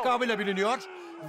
lakabıyla biliniyor.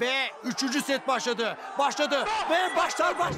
Ve üçüncü set başladı. Başladı ve başlar baş...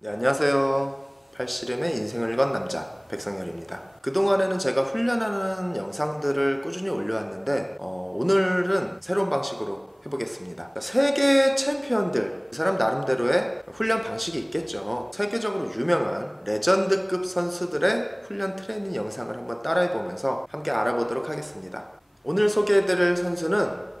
네, 안녕하세요. 팔씨름의 인생을 건 남자 백성열입니다. 그동안에는 제가 훈련하는 영상들을 꾸준히 올려왔는데 어, 오늘은 새로운 방식으로 해보겠습니다. 세계 챔피언들 이 사람 나름대로의 훈련 방식이 있겠죠. 세계적으로 유명한 레전드급 선수들의 훈련 트레이닝 영상을 한번 따라해보면서 함께 알아보도록 하겠습니다. 오늘 소개해드릴 선수는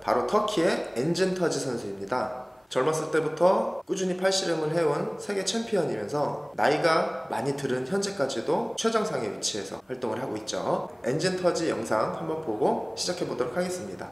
바로 터키의 엔진 터지 선수입니다. 젊었을 때부터 꾸준히 팔씨름을 해온 세계 챔피언이면서 나이가 많이 들은 현재까지도 최정상의 위치에서 활동을 하고 있죠. 엔진 터지 영상 한번 보고 시작해 보도록 하겠습니다.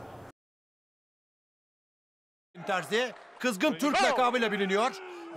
Terzi kızgın Türk lakabıyla biliniyor.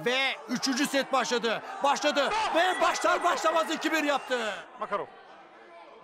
Ve üçüncü set başladı. Başladı ve başlar başlamaz 2-1 yaptı. Makarov.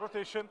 Rotation.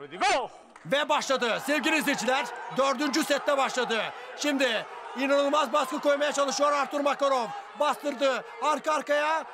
Ready, go! Ve başladı. Sevgili izleyiciler dördüncü sette başladı. Şimdi inanılmaz baskı koymaya çalışıyor Artur Makarov. Bastırdı arka arkaya.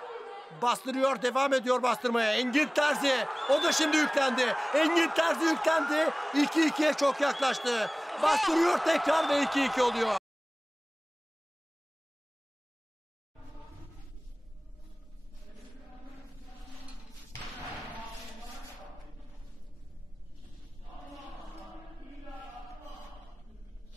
Bastırıyor devam ediyor bastırmaya. Engin Terzi o da şimdi yüklendi. Engin Terzi yüklendi. 2-2'ye çok yaklaştı. Bastırıyor tekrar ve 2-2 oluyor.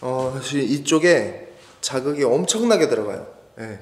어, 이쪽에 자극이 엄청나게 들어가요. 예.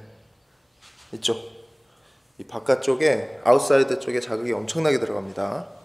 이쪽. 이 바깥쪽에 outside 쪽에 자극이 엄청나게 들어갑니다.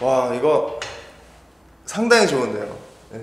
와 이거 상당히 좋은데요. 예.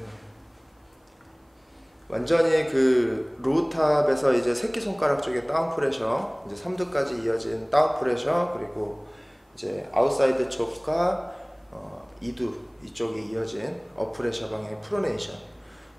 완전히 그 low top에서 이제 새끼 손가락 쪽에 down pressure, 이제 3두까지 이어진 down pressure 그리고 이제 outside 쪽과 어, 2두 이쪽에 이어진 up pressure 방향의 pronation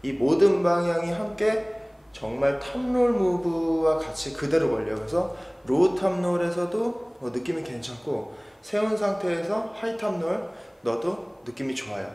이 모든 방향이 함께 정말 top roll move와 같이 그대로 걸려요. 그래서 low top roll에서도 어, 느낌이 괜찮고 세운 상태에서 high top roll 넣어도 느낌이 좋아요.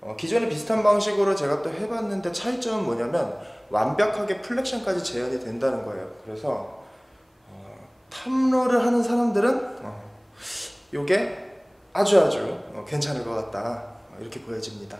어, 기존에 비슷한 방식으로 제가 또 해봤는데 차이점은 뭐냐면 완벽하게 flexion까지 재현이 된다는 거예요. 그래서 어, top roll을 하는 사람들은 어, 요게 아주 아주 어, 괜찮을 것 같다 어, 이렇게 보여집니다.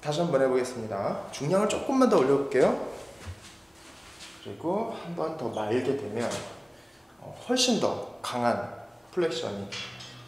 다시 한번 해보겠습니다. 중량을 조금만 더 올려볼게요. 그리고 한 번 더 말게 되면 어, 훨씬 더 강한 flexion이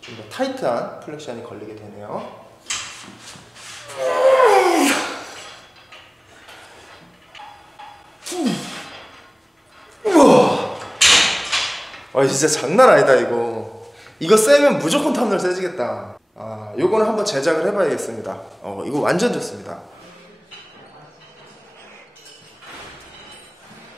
좀 더 타이트한 flexion이 걸리게 되네요. 와 진짜 장난 아니다 이거. 이거 세면 무조건 top roll 세지겠다. 아 요거는 한번 제작을 해봐야겠습니다. 어 이거 완전 좋습니다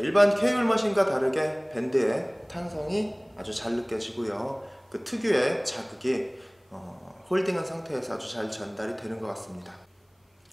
일반 케이블 머신과 다르게 밴드의 탄성이 아주 잘 느껴지고요. 그 특유의 자극이 어, 홀딩한 상태에서 아주 잘 전달이 되는 것 같습니다.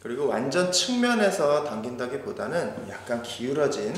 그리고 완전 측면에서 당긴다기보다는 약간 기울어진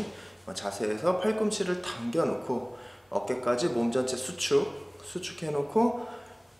어, 자세에서 팔꿈치를 당겨놓고 어깨까지 몸 전체 수축, 수축해놓고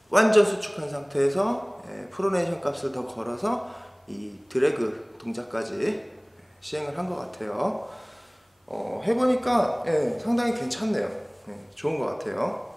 완전 수축한 상태에서 예, 프로네이션 값을 더 걸어서 이 드래그 동작까지 시행을 한 것 같아요. 어, 해보니까 예, 상당히 괜찮네요. 예, 좋은 것 같아요.